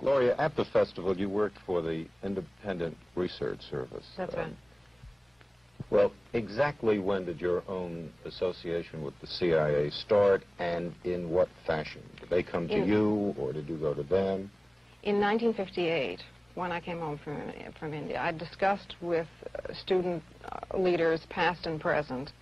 Gloria, at the festival, you worked for the Independent Research Service. That's Um, right. Well, exactly when did your own association with the CIA start, and in what fashion? Did they come to In- you, or did you go to them? In 1958, when I came home from, from India, I discussed with uh, student uh, leaders, past and present,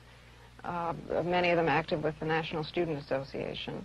uh, many of them active with the National Student Association,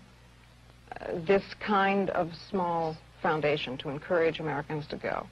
uh, this kind of small foundation to encourage Americans to go.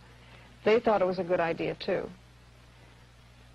They thought it was a good idea, too.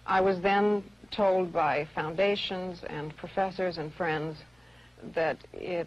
I was then told by foundations and professors and friends that it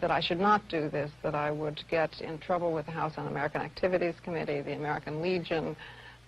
that I should not do this, that I would get in trouble with the House Un-American Activities Committee, the American Legion,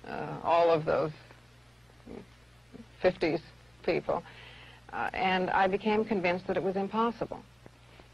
uh, all of those 50s people. Uh, and I became convinced that it was impossible.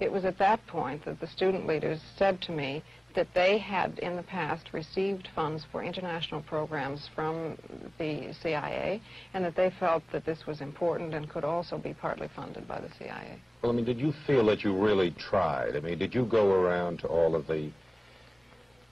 It was at that point that the student leaders said to me that they had in the past received funds for international programs from the CIA and that they felt that this was important and could also be partly funded by the CIA. Well, I mean, did you feel that you really tried? I mean, did you go around to all of the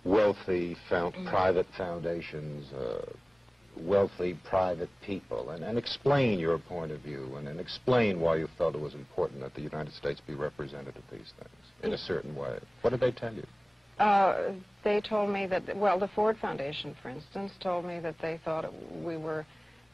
wealthy found private foundations, uh, wealthy private people, and, and explain your point of view and, and explain why you felt it was important that the United States be represented at these things in a certain way? What did they tell you? Uh, they told me that, well, the Ford Foundation, for instance, told me that they thought we were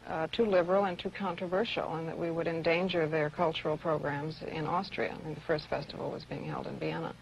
uh, too liberal and too controversial and that we would endanger their cultural programs in Austria. I mean, the first festival was being held in Vienna.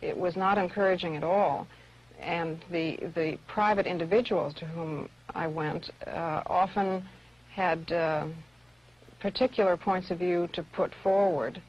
It was not encouraging at all. And the, the private individuals to whom I went uh, often had uh, particular points of view to put forward,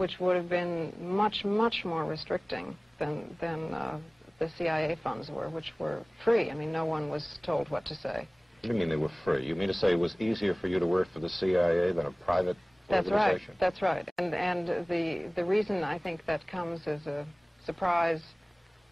which would have been much, much more restricting than, than uh, the CIA funds were, which were free. I mean, no one was told what to say. What do you mean they were free? You mean to say it was easier for you to work for the CIA than a private That's right. That's right. And and the the reason I think that comes as a surprise,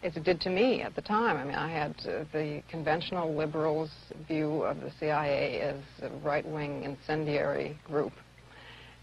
as it did to me at the time. I mean, I had uh, the conventional liberals' view of the CIA as a right-wing incendiary group,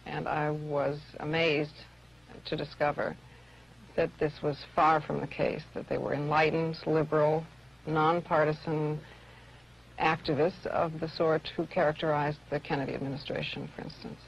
and I was amazed to discover that this was far from the case. That they were enlightened, liberal, nonpartisan activists of the sort who characterized the Kennedy administration, for instance.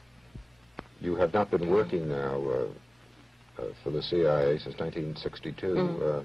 You have not been working now uh, uh, for the CIA since 1962. Mhm. Uh,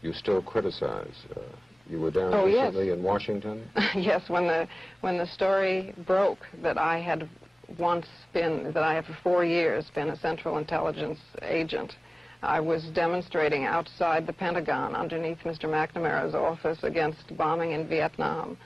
you still criticize. Uh, you were down Oh, yes. recently in Washington. yes, when the when the story broke that I had once been that I have for four years been a Central Intelligence agent, I was demonstrating outside the Pentagon underneath Mr. McNamara's office against bombing in Vietnam.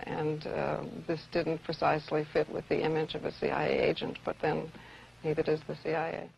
And uh, this didn't precisely fit with the image of a CIA agent, but then neither does the CIA.